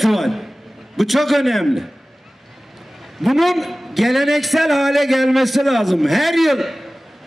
festival. Bu çok önemli. Bunun geleneksel hale gelmesi lazım. Her yıl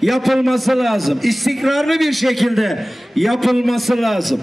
yapılması lazım. İstikrarlı bir şekilde yapılması lazım.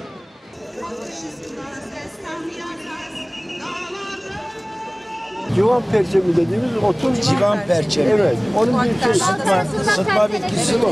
Civan perçemi dediğimiz otun Civan perçemi. Evet. Onun bir tür Sıtma, sıtma bitkisi bu.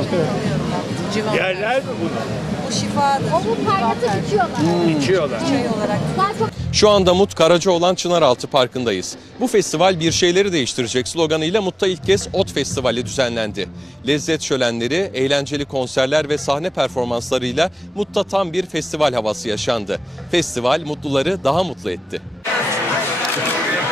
yerler mi bunlar? Bu şifadır. Onu kaynatıp içiyorlar. İçiyorlar. Çay olarak. Daha çok Şu anda Mut Karacaoğlan Çınaraltı Parkı'ndayız. Bu festival bir şeyleri değiştirecek sloganıyla Mut'ta ilk kez Ot Festivali düzenlendi. Lezzet şölenleri, eğlenceli konserler ve sahne performanslarıyla Mut'ta tam bir festival havası yaşandı. Festival mutluları daha mutlu etti.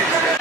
Tabii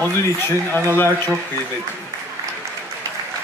Onun için analar çok kıymetli.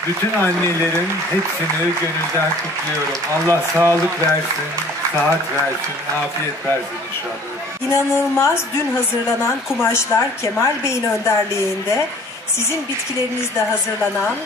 Bütün annelerin hepsini gönülden kutluyorum. Allah sağlık versin, sıhhat versin, afiyet versin inşallah. İnanılmaz dün hazırlanan kumaşlar Kemal Bey'in önderliğinde sizin bitkilerinizle hazırlanan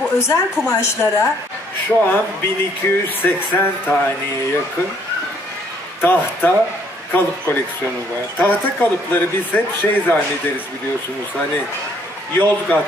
bu özel kumaşlara Şu an 1280 taneye yakın tahta kalıp koleksiyonu var. Tahta kalıpları biz hep şey zannederiz biliyorsunuz hani Yozgat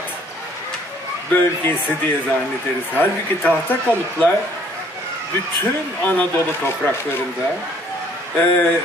bölgesi diye zannederiz. Halbuki tahta kalıplar bütün Anadolu topraklarında e,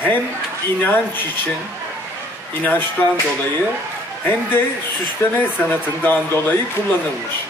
hem inanç için, inançtan dolayı hem de süsleme sanatından dolayı kullanılmış.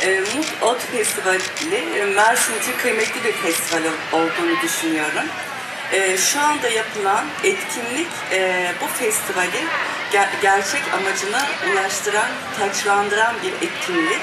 E, Mut Ot Festivali e, Mersin için kıymetli bir festival olduğunu düşünüyorum. E, şu anda yapılan etkinlik e, bu festivali ger- gerçek amacına ulaştıran, taçlandıran bir etkinlik.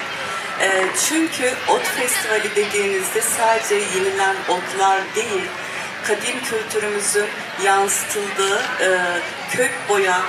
E, çünkü ot festivali dediğinizde sadece yenilen otlar değil, kadim kültürümüzün yansıtıldığı e, kök boya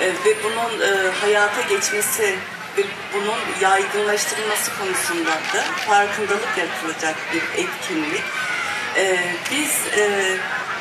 ve bunun hayata geçmesi ve bunun yaygınlaştırılması konusunda da farkındalık yaratılacak bir etkinlik. E, biz e,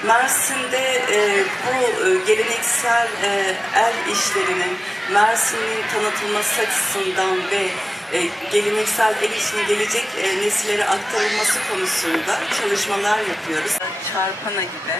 Mersin'de e, bu e, geleneksel e, el işlerinin Mersin'in tanıtılması açısından ve e, geleneksel el işinin gelecek e, nesillere aktarılması konusunda çalışmalar yapıyoruz. Çarpana gibi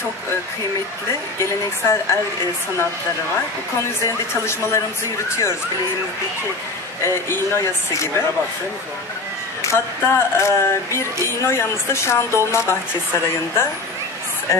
çok e, kıymetli geleneksel el e, sanatları var. Bu konu üzerinde çalışmalarımızı yürütüyoruz. Bileğimizdeki e, iğne oyası gibi. Hatta e, bir iğne oyamız da şu an Dolmabahçe Sarayı'nda e,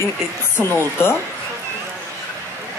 e, sunuldu.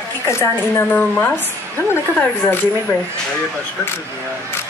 hakikaten inanılmaz. Değil mi? Ne kadar güzel Cemil Bey. Hayır başka türlü yani.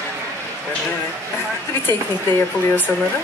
Farklı bir teknikle yapılıyor sanırım.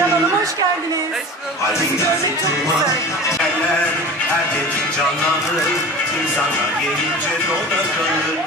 Hanım hoş geldiniz. Herkes canlanır, insanlar gelince doda kalır.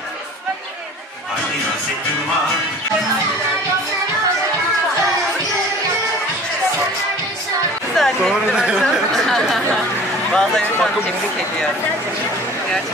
Hadi nasip durma, Vallahi efendim tebrik ediyorum.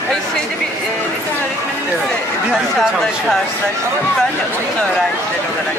Hayır şeyde bir e, resim öğretmenimizle Kaşar'da karşılaştık. Ben de onun öğrencileri olarak.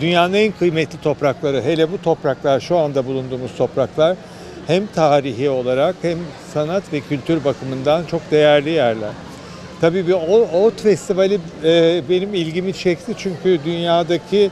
Dünyanın en kıymetli toprakları, hele bu topraklar, şu anda bulunduğumuz topraklar hem tarihi olarak hem sanat ve kültür bakımından çok değerli yerler. Tabii bir o- Ot Festivali e, benim ilgimi çekti çünkü dünyadaki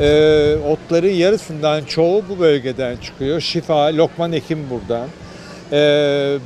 e, otların yarısından çoğu bu bölgeden çıkıyor. Şifa, Lokman Ekim buradan. E,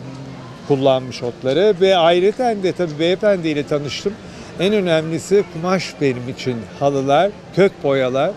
kullanmış otları ve ayrıca de tabii beyefendiyle tanıştım. En önemlisi kumaş benim için halılar, kök boyalar.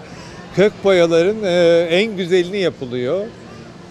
Kök boyaların e, en güzelini yapılıyor.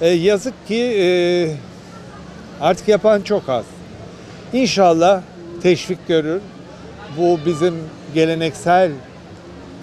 E, yazık ki e, artık yapan çok az. İnşallah teşvik görür. Bu bizim geleneksel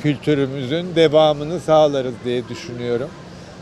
kültürümüzün devamını sağlarız diye düşünüyorum.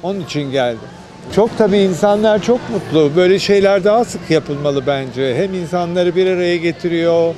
Onun için geldim. Çok tabii insanlar çok mutlu. Böyle şeyler daha sık yapılmalı bence. Hem insanları bir araya getiriyor,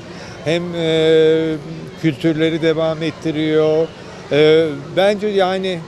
hem e, kültürleri devam ettiriyor. E, bence yani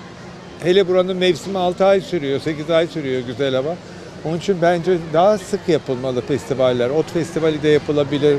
hele buranın mevsimi 6 ay sürüyor, 8 ay sürüyor güzel hava. Onun için bence daha sık yapılmalı festivaller. Ot festivali de yapılabilir.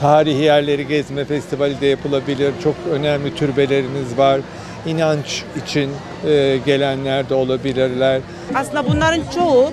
Tarihi yerleri gezme festivali de yapılabilir. Çok önemli türbeleriniz var. İnanç için e, gelenler de olabilirler. Aslında bunların çoğu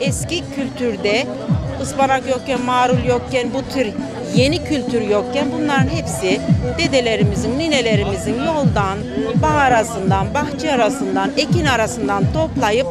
eski kültürde ıspanak yokken, marul yokken, bu tür yeni kültür yokken bunların hepsi dedelerimizin, ninelerimizin yoldan, bağ arasından, bahçe arasından, ekin arasından toplayıp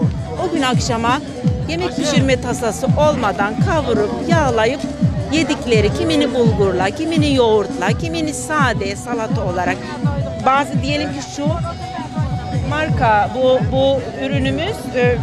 o gün akşama yemek pişirme tasası olmadan kavurup, yağlayıp yedikleri kimini bulgurla, kimini yoğurtla, kimini sade salata olarak. Bazı diyelim ki şu marka bu bu ürünümüz e,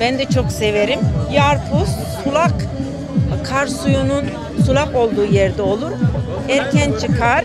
ben de çok severim. Yarpuz, sulak, kar suyunun sulak olduğu yerde olur. Erken çıkar,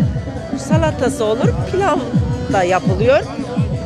salatası olur, pilav da yapılıyor.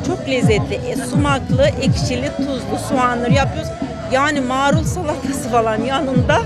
Çok lezzetli, e, sumaklı, ekşili, tuzlu, soğanları yapıyoruz. Yani marul salatası falan yanında,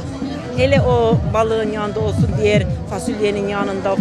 hele o balığın yanında olsun, diğer fasulyenin yanında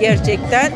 gerçekten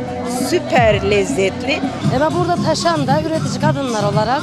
süper lezzetli. Ama burada taşan da üretici kadınlar olarak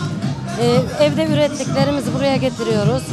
e, evde ürettiklerimizi buraya getiriyoruz.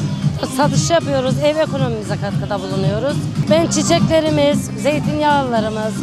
Satış yapıyoruz, ev ekonomimize katkıda bulunuyoruz. Ben çiçeklerimiz, zeytinyağlılarımız,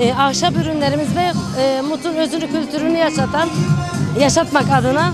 e, ahşap ürünlerimiz ve e, Mut'un özünü kültürünü yaşatan, yaşatmak adına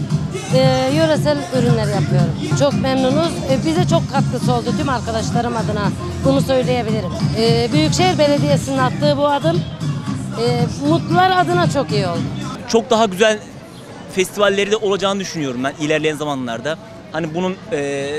e, yöresel ürünler yapıyorum. Çok memnunuz. E, bize çok katkısı oldu tüm arkadaşlarım adına. Bunu söyleyebilirim. E, Büyükşehir Belediyesi'nin attığı bu adım e, Mutlular adına çok iyi oldu. çok daha güzel festivalleri de olacağını düşünüyorum ben ilerleyen zamanlarda. Hani bunun e,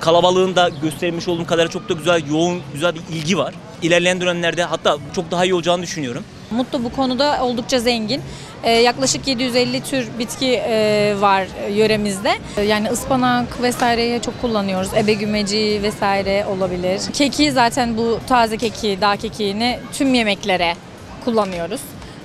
kalabalığında göstermiş olduğum kadarıyla çok da güzel, yoğun, güzel bir ilgi var. İlerleyen dönemlerde hatta çok daha iyi olacağını düşünüyorum. Mutlu bu konuda oldukça zengin. Ee, yaklaşık 750 tür bitki e, var yöremizde. E, Yani ıspanak vesaireye çok kullanıyoruz. Ebe gümeci vesaire olabilir. Keki zaten bu taze keki, dağ kekiğini tüm yemeklere kullanıyoruz.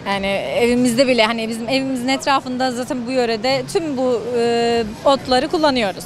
Yani evimizde bile hani bizim evimizin etrafında zaten bu yörede tüm bu e, otları kullanıyoruz.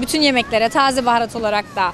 Bütün yemeklere taze baharat olarak da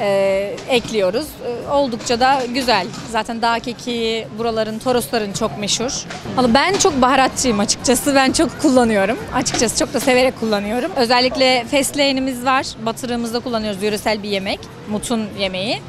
e, ekliyoruz. E, oldukça da güzel. Zaten dağ kekiği buraların, Torosların çok meşhur. Vallahi ben çok baharatçıyım açıkçası. Ben çok kullanıyorum. Açıkçası çok da severek kullanıyorum. Özellikle fesleğenimiz var. Batırığımızda kullanıyoruz. Yöresel bir yemek. Mutun yemeği.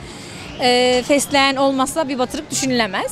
E, fesleğen olmazsa bir batırık düşünülemez.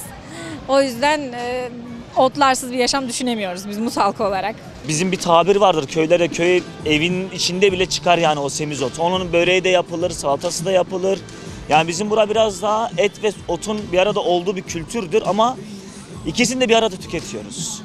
O yüzden e, otlarsız bir yaşam düşünemiyoruz biz Mut halkı olarak. Bizim bir tabir vardır köylere köy evin içinde bile çıkar yani o semizot. Onun böreği de yapılır, salatası da yapılır. Yani bizim bura biraz daha et ve otun bir arada olduğu bir kültürdür ama ikisini de bir arada tüketiyoruz.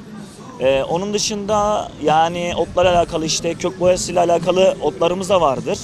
Ee, onun dışında yani otlarla alakalı işte kök boyasıyla alakalı otlarımız da vardır.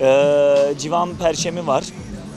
Ee, civan perçemi var.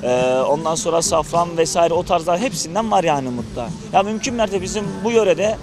Ee, ondan sonra safran vesaire o tarzlar hepsinden var yani Mut'ta. Ya mümkün mertebe bizim bu yörede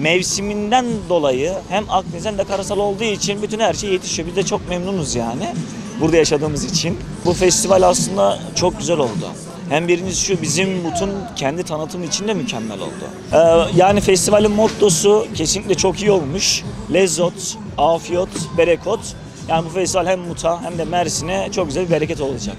mevsiminden dolayı hem Akdeniz hem de karasal olduğu için bütün her şey yetişiyor. Biz de çok memnunuz yani burada yaşadığımız için. Bu festival aslında çok güzel oldu. Hem birincisi şu bizim Mut'un kendi tanıtımı için de mükemmel oldu. Ee, yani festivalin mottosu kesinlikle çok iyi olmuş. Lezzot, afiyot, berekot. Yani bu festival hem Mut'a hem de Mersin'e çok güzel bir bereket olacak.